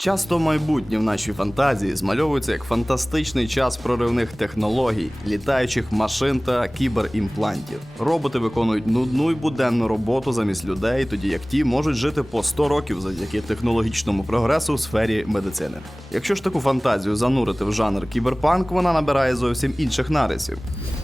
Часто майбутнє в нашій фантазії змальовується як фантастичний час проривних технологій, літаючих машин та кіберімплантів. Роботи виконують нудну й буденну роботу замість людей, тоді як ті можуть жити по 100 років завдяки технологічному прогресу в сфері медицини. Якщо ж таку фантазію занурити в жанр кіберпанк, вона набирає зовсім інших нарисів.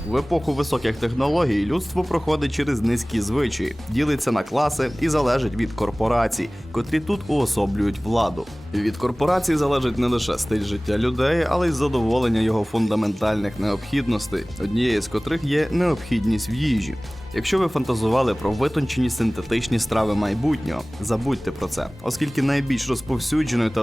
В епоху високих технологій людство проходить через низькі звичаї, ділиться на класи і залежить від корпорацій, котрі тут уособлюють владу. Від корпорацій залежить не лише стиль життя людей, але й задоволення його фундаментальних необхідностей, однією з котрих є необхідність в їжі. Якщо ви фантазували про витончені синтетичні страви майбутнього, забудьте про це, оскільки найбільш розповсюдженою та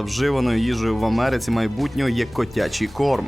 вживаною їжею в Америці майбутнього є котячий корм.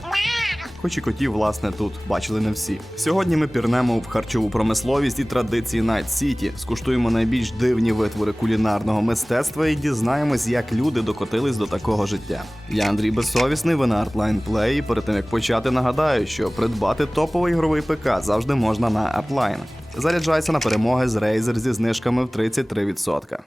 Хоч і котів, власне, тут бачили не всі. Сьогодні ми пірнемо в харчову промисловість і традиції Найт Сіті, скуштуємо найбільш дивні витвори кулінарного мистецтва і дізнаємось, як люди докотились до такого життя. Я Андрій Безсовісний, ви на Artline Play. І перед тим як почати, нагадаю, що придбати топовий ігровий ПК завжди можна на Appline. Заряджайся на перемоги з Razer зі знижками в 33%.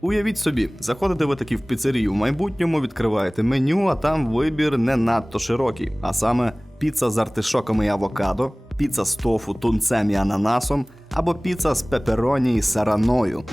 Уявіть собі, заходите ви таки в піцерію в майбутньому, відкриваєте меню, а там вибір не надто широкий, а саме піца з артишоками і авокадо, піца з тофу, тунцем і ананасом, або піца з пепероні і сараною.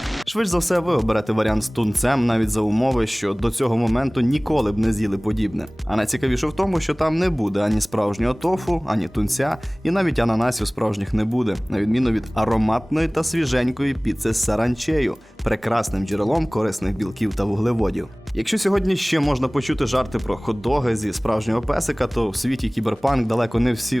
Швидше за все, ви оберете варіант з тунцем навіть за умови, що до цього моменту ніколи б не з'їли подібне. А найцікавіше в тому, що там не буде ані справжнього тофу, ані тунця, і навіть ананасів справжніх не буде, на відміну від ароматної та свіженької піци з саранчею, прекрасним джерелом корисних білків та вуглеводів. Якщо сьогодні ще можна почути жарти про хот-доги зі справжнього песика, то в світі кіберпанк далеко не всі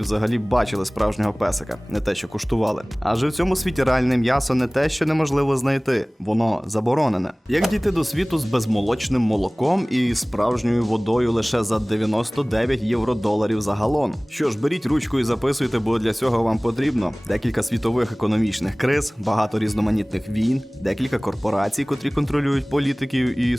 взагалі бачили справжнього песика, не те, що куштували. Адже в цьому світі реальне м'ясо не те, що неможливо знайти, воно заборонене. Як дійти до світу з безмолочним молоком і справжньою водою лише за 99 євро-доларів за галон? Що ж, беріть ручку і записуйте, бо для цього вам потрібно декілька світових економічних криз, багато різноманітних війн, декілька корпорацій, котрі контролюють політиків і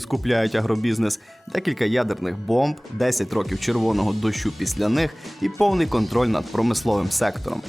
скупляють агробізнес, декілька ядерних бомб, 10 років червоного дощу після них і повний контроль над промисловим сектором.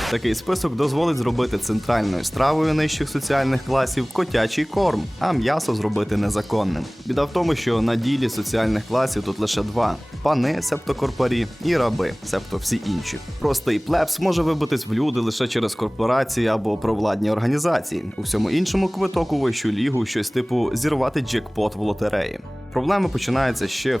Такий список дозволить зробити центральною стравою нижчих соціальних класів котячий корм, а м'ясо зробити незаконним. Біда в тому, що на ділі соціальних класів тут лише два: пани, себто корпорі, і раби, себто всі інші. Простий плебс може вибитись в люди лише через корпорації або провладні організації. У всьому іншому квиток у вищу лігу щось типу зірвати джекпот в лотереї. Проблеми починаються ще в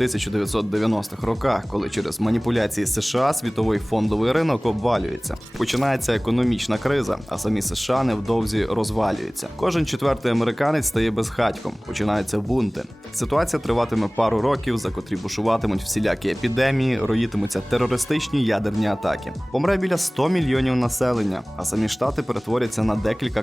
1990-х роках, коли через маніпуляції США світовий фондовий ринок обвалюється. Починається економічна криза, а самі США невдовзі розвалюються. Кожен четвертий американець стає безхатьком, починаються бунти. Ситуація триватиме пару років, за котрі бушуватимуть всілякі епідемії, роїтимуться терористичні ядерні атаки. Помре біля 100 мільйонів населення, а самі штати перетворяться на декілька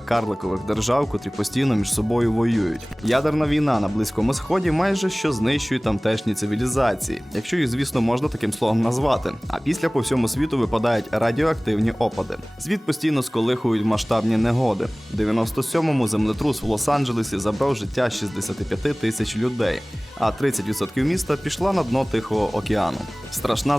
карликових держав, котрі постійно між собою воюють. Ядерна війна на близькому сході майже що знищує тамтешні цивілізації, якщо їх, звісно, можна таким словом назвати. А після по всьому світу випадають радіоактивні опади. Світ постійно сколихують масштабні негоди. У 97-му землетрус в Лос-Анджелесі забрав життя 65 тисяч людей, Day. А 30% міста пішла на дно Тихого океану. Страшна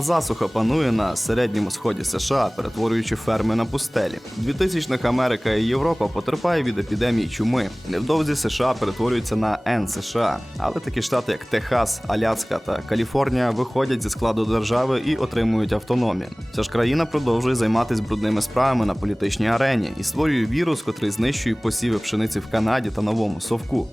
засуха панує на середньому сході США, перетворюючи ферми на пустелі. У 2000-х Америка і Європа потерпає від епідемії чуми. Невдовзі США перетворюються на Н США, але такі штати, як Техас, Аляска та Каліфорнія, виходять зі складу держави і отримують автономію. Ця ж країна продовжує займатися брудними справами на політичній арені і створює вірус, котрий знищує посіви пшениці в Канаді та новому совку.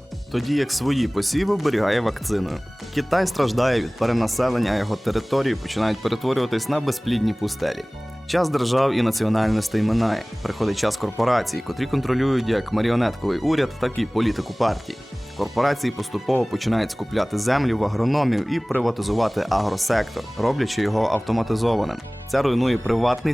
Тоді як свої посіви оберігає вакциною. Китай страждає від перенаселення, його території починають перетворюватись на безплідні пустелі. Час держав і національностей минає. Приходить час корпорацій, котрі контролюють як маріонетковий уряд, так і політику партій. Корпорації поступово починають скупляти землю в агрономів і приватизувати агросектор, роблячи його автоматизованим. Це руйнує приватний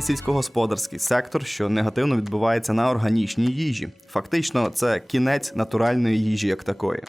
сільськогосподарський сектор, що негативно відбувається на органічній їжі. Фактично, це кінець натуральної їжі як такої.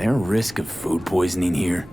There risk of food poisoning here?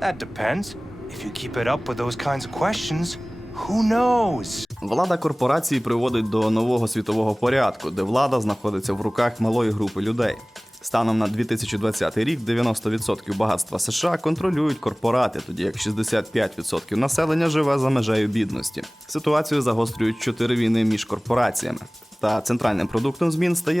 That depends. If you keep it up with those kinds of questions, who knows? Влада корпорації приводить до нового світового порядку, де влада знаходиться в руках малої групи людей. Станом на 2020 рік 90% багатства США контролюють корпорати, тоді як 65% населення живе за межею бідності. Ситуацію загострюють чотири війни між корпораціями. Та центральним продуктом змін стає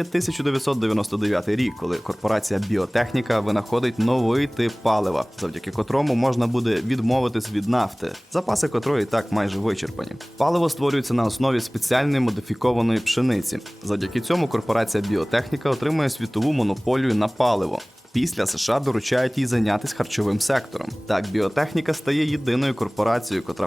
1999 рік, коли корпорація Біотехніка винаходить новий тип палива, завдяки котрому можна буде відмовитись від нафти, запаси котрої так майже вичерпані. Паливо створюється на основі спеціальної модифікованої пшениці. Завдяки цьому корпорація Біотехніка отримує світову монополію на паливо. Після США доручають їй зайнятися харчовим сектором. Так, біотехніка стає єдиною корпорацією, котра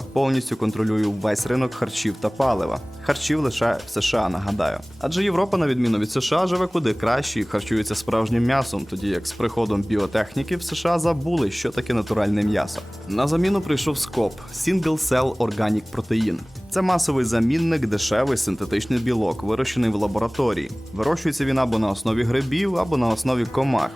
повністю контролює весь ринок харчів та палива. Харчів лише в США, нагадаю. Адже Європа, на відміну від США, живе куди краще і харчується справжнім м'ясом, тоді як з приходом біотехніки в США забули, що таке натуральне м'ясо. На заміну прийшов СКОП Single Cell Organic Protein. Це масовий замінник, дешевий синтетичний білок, вирощений в лабораторії. Вирощується він або на основі грибів, або на основі комах,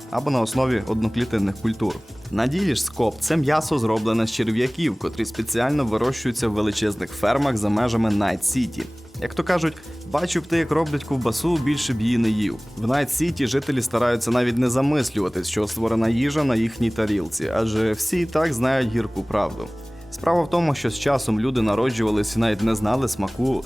або на основі одноклітинних культур. На ділі ж скоп це м'ясо зроблене з черв'яків, котрі спеціально вирощуються в величезних фермах за межами Найт Сіті. Як то кажуть, бачив ти, як роблять ковбасу, більше б її не їв. В Найт Сіті жителі стараються навіть не замислюватись, що створена їжа на їхній тарілці, адже всі і так знають гірку правду. Справа в тому, що з часом люди народжувалися і навіть не знали смаку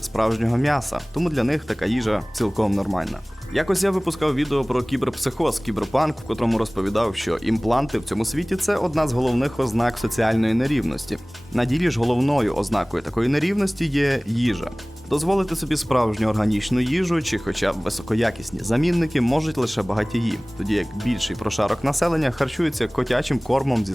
справжнього м'яса, тому для них така їжа цілком нормальна. Якось я випускав відео про кіберпсихоз, кіберпанк, в котрому розповідав, що імпланти в цьому світі це одна з головних ознак соціальної нерівності. На ділі ж головною ознакою такої нерівності є їжа. Дозволити собі справжню органічну їжу чи хоча б високоякісні замінники можуть лише багатії, тоді як більший прошарок населення харчується котячим кормом зі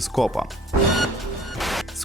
скопа.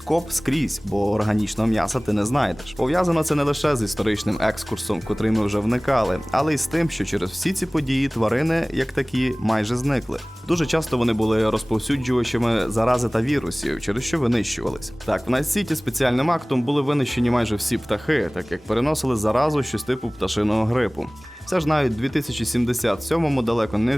Скоп скрізь, бо органічного м'яса ти не знайдеш. Пов'язано це не лише з історичним екскурсом, котрий ми вже вникали, але й з тим, що через всі ці події тварини, як такі, майже зникли. Дуже часто вони були розповсюджувачами зарази та вірусів, через що винищувались. Так, в Найт-Сіті спеціальним актом були винищені майже всі птахи, так як переносили заразу щось типу пташиного грипу. Все ж навіть в 2077-му далеко не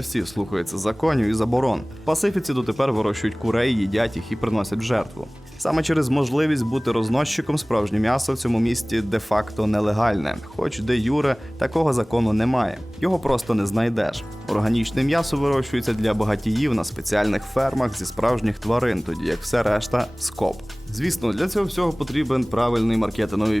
всі слухаються законів і заборон. В Пасифіці дотепер вирощують курей, їдять їх і приносять в жертву. Саме через можливість бути розносчиком справжнє м'ясо в цьому місті де-факто нелегальне, хоч де юре такого закону немає. Його просто не знайдеш. Органічне м'ясо вирощується для багатіїв на спеціальних фермах зі справжніх тварин, тоді як все решта скоп. Звісно, для цього всього потрібен правильний маркетинговий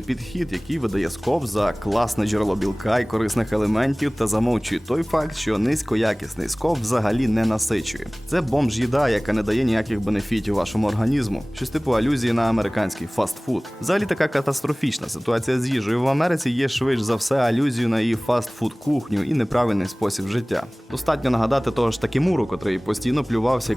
підхід, який видає скоп за класне джерело білка і корисних елементів та замовчує той факт, що низькоякісний скоп взагалі не насичує. Це бомж їда, яка не дає ніяких бенефітів вашому організму, щось типу алюзії на американський фастфуд. Взагалі така катастрофічна ситуація з їжею в Америці є швидше за все алюзію на її фастфуд кухню і неправильний спосіб життя. Достатньо нагадати того ж Такімуру, котрий постійно плювався і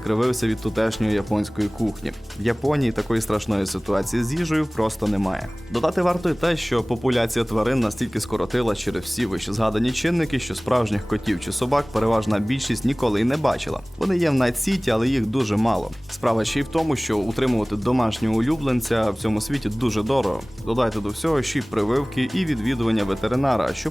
кривився від тутешньої японської кухні. В Японії такої страшної ситуації з їжею просто немає. Додати варто й те, що популяція тварин настільки скоротила через всі вище згадані чинники, що справжніх котів чи собак переважна більшість ніколи й не бачила. Вони є в Найт-Сіті, але їх дуже мало. Справа ще й в тому, що утримувати домашнього улюбленця в цьому світі дуже дорого. Додайте до всього ще й прививки і відвідування ветеринара, що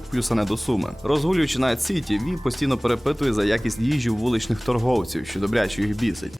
плюсане до суми. Розгулюючи Найт-Сіті, він постійно перепитує за якість їжі вуличних торговців, що добряче їх бісить.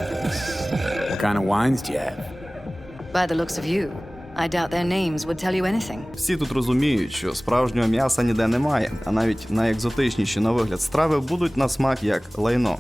What kind of wines do you have? By the looks of you, I doubt their names would tell you anything. Всі тут розуміють, що справжнього м'яса ніде немає, а навіть найекзотичніші на вигляд страви будуть на смак як лайно.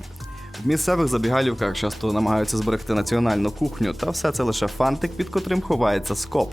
В місцевих забігалівках часто намагаються зберегти національну кухню, та все це лише фантик, під котрим ховається скоп.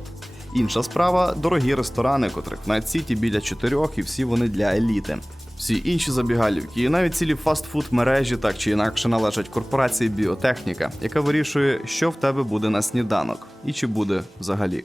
Інша справа дорогі ресторани, котрих в Найт-Сіті біля чотирьох, і всі вони для еліти. Всі інші забігалівки і навіть цілі фастфуд мережі так чи інакше належать корпорації Біотехніка, яка вирішує, що в тебе буде на сніданок і чи буде взагалі.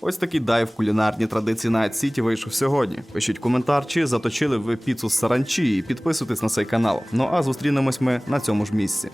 Ось такий дайв кулінарні традиції на Сіті вийшов сьогодні. Пишіть коментар, чи заточили ви піцу з саранчі і підписуйтесь на цей канал. Ну а зустрінемось ми на цьому ж місці.